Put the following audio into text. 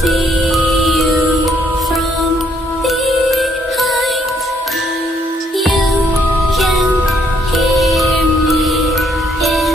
see.